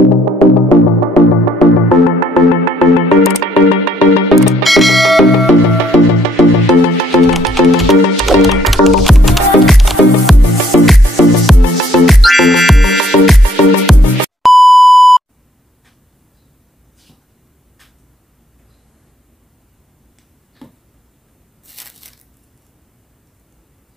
う